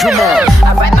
Come on.